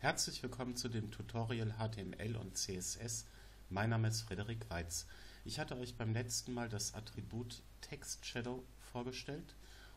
Herzlich willkommen zu dem Tutorial HTML und CSS. Mein Name ist Frederik Weiz. Ich hatte euch beim letzten Mal das Attribut Text Shadow vorgestellt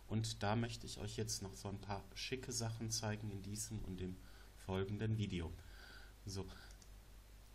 und da möchte ich euch jetzt noch so ein paar schicke Sachen zeigen in diesem und dem folgenden Video. So,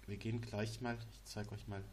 wir gehen gleich mal, ich zeige euch mal,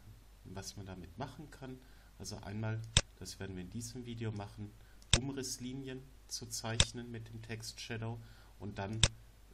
was man damit machen kann. Also einmal, das werden wir in diesem Video machen, Umrisslinien zu zeichnen mit dem Text Shadow und dann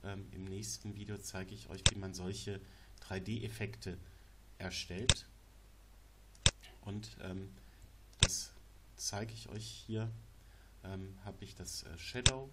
ähm, Im nächsten Video zeige ich euch, wie man solche 3D-Effekte erstellt. Und ähm, das zeige ich euch hier. Ähm, habe ich das äh, Shadow,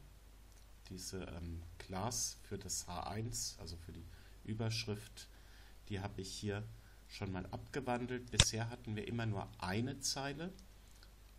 diese ähm, Class für das H1, also für die Überschrift, die habe ich hier schon mal abgewandelt. Bisher hatten wir immer nur eine Zeile.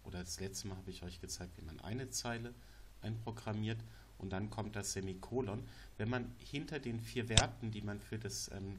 Oder das letzte Mal habe ich euch gezeigt, wie man eine Zeile einprogrammiert und dann kommt das Semikolon. Wenn man hinter den vier Werten, die man für das, ähm,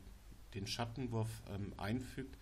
den Schattenwurf ähm, einfügt,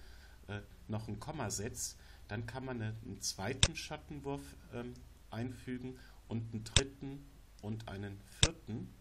äh, noch ein Komma setzt, dann kann man einen zweiten Schattenwurf ähm, einfügen und einen dritten und einen vierten.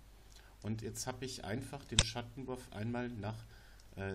Und jetzt habe ich einfach den Schattenwurf einmal nach äh,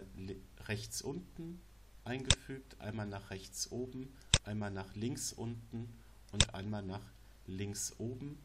rechts unten eingefügt, einmal nach rechts oben, einmal nach links unten und einmal nach links oben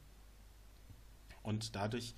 und dadurch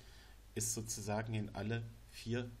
ist sozusagen in alle vier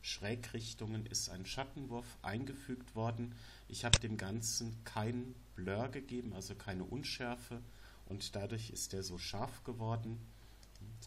Schrägrichtungen ist ein Schattenwurf eingefügt worden. Ich habe dem Ganzen keinen Blur gegeben, also keine Unschärfe und dadurch ist der so scharf geworden.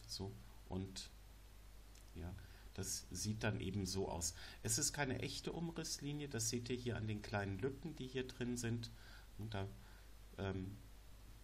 So und ja, das sieht dann eben so aus. Es ist keine echte Umrisslinie, das seht ihr hier an den kleinen Lücken, die hier drin sind. Und da, ähm,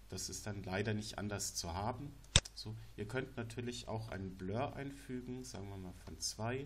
das ist dann leider nicht anders zu haben. So, ihr könnt natürlich auch einen Blur einfügen, sagen wir mal von 2.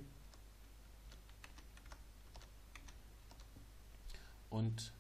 Und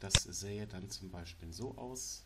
das sähe dann zum Beispiel so aus.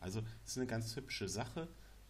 Also es ist eine ganz hübsche Sache,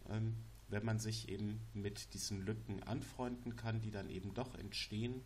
ähm, wenn man sich eben mit diesen Lücken anfreunden kann, die dann eben doch entstehen.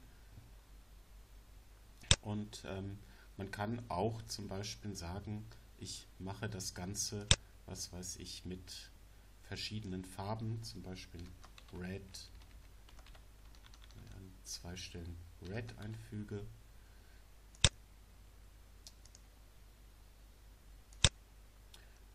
Und ähm, man kann auch zum Beispiel sagen, ich mache das Ganze was weiß ich, mit verschiedenen Farben, zum Beispiel Red, an zwei Stellen Red einfüge.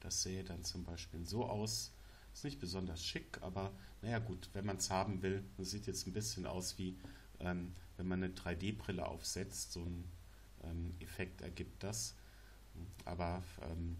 Das sähe dann zum Beispiel so aus. Ist nicht besonders schick, aber naja gut, wenn man es haben will, das sieht jetzt ein bisschen aus wie, ähm, wenn man eine 3D-Brille aufsetzt, so ein ähm, Effekt ergibt das. Aber ähm,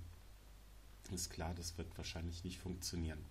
ist klar, das wird wahrscheinlich nicht funktionieren.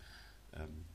Ähm,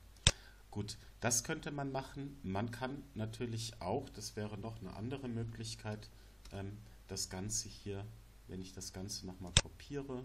gut, das könnte man machen. Man kann natürlich auch, das wäre noch eine andere Möglichkeit, ähm, das Ganze hier, wenn ich das Ganze nochmal kopiere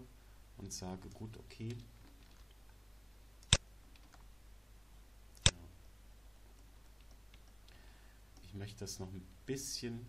und sage, gut, okay. Ich möchte das noch ein bisschen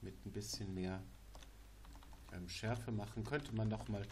mit ein bisschen mehr ähm, Schärfe machen. Könnte man noch mal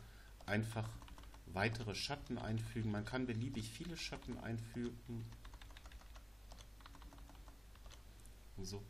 einfach weitere Schatten einfügen. Man kann beliebig viele Schatten einfügen. So.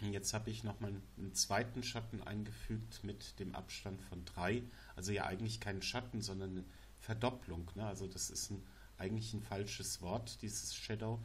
Jetzt habe ich nochmal einen zweiten Schatten eingefügt mit dem Abstand von 3. Also ja eigentlich keinen Schatten, sondern eine Verdopplung. Ne? Also das ist ein, eigentlich ein falsches Wort, dieses Shadow.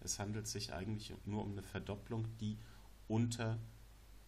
Es handelt sich eigentlich nur um eine Verdopplung, die unter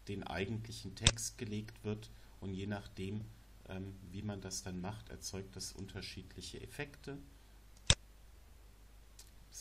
den eigentlichen Text gelegt wird und je nachdem, ähm, wie man das dann macht, erzeugt das unterschiedliche Effekte.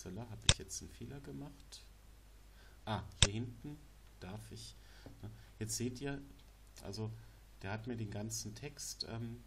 Upsala, habe ich jetzt einen Fehler gemacht? Ah, hier hinten darf ich. Ne? Jetzt seht ihr, also der hat mir den ganzen Text, ähm,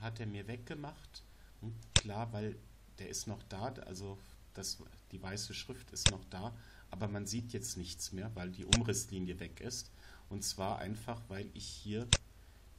hat er mir weggemacht. Hm, klar, weil der ist noch da, also das, die weiße Schrift ist noch da, aber man sieht jetzt nichts mehr, weil die Umrisslinie weg ist. Und zwar einfach, weil ich hier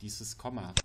dieses Komma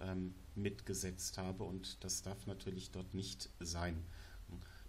ähm, mitgesetzt habe und das darf natürlich dort nicht sein.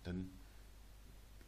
Dann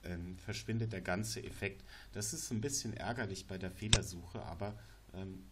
ähm, verschwindet der ganze Effekt. Das ist ein bisschen ärgerlich bei der Fehlersuche, aber ähm,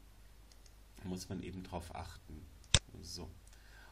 muss man eben drauf achten. So.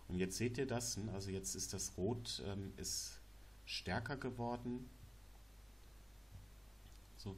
Und jetzt seht ihr das, ne? also jetzt ist das Rot ähm, ist stärker geworden. So.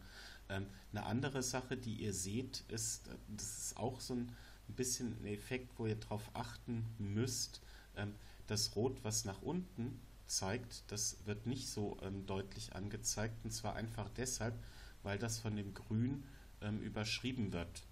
Ähm, eine andere Sache, die ihr seht, ist, äh, das ist auch so ein ein bisschen ein Effekt, wo ihr darauf achten müsst. Ähm, das Rot, was nach unten zeigt, das wird nicht so ähm, deutlich angezeigt. Und zwar einfach deshalb, weil das von dem Grün ähm, überschrieben wird.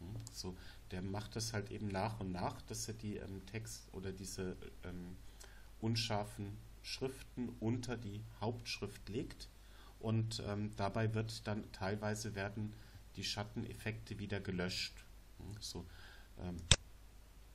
Hm, so, der macht das halt eben nach und nach, dass er die ähm, Text oder diese ähm, unscharfen Schriften unter die Hauptschrift legt und ähm, dabei wird dann teilweise werden die Schatteneffekte wieder gelöscht. Hm, so ähm,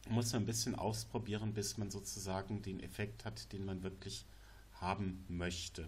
muss man ein bisschen ausprobieren, bis man sozusagen den Effekt hat, den man wirklich haben möchte.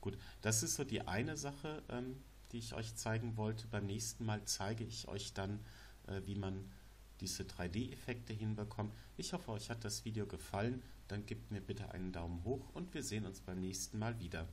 Gut, das ist so die eine Sache, ähm, die ich euch zeigen wollte. Beim nächsten Mal zeige ich euch dann, äh, wie man diese 3D-Effekte hinbekommt. Ich hoffe, euch hat das Video gefallen. Dann gebt mir bitte einen Daumen hoch und wir sehen uns beim nächsten Mal wieder.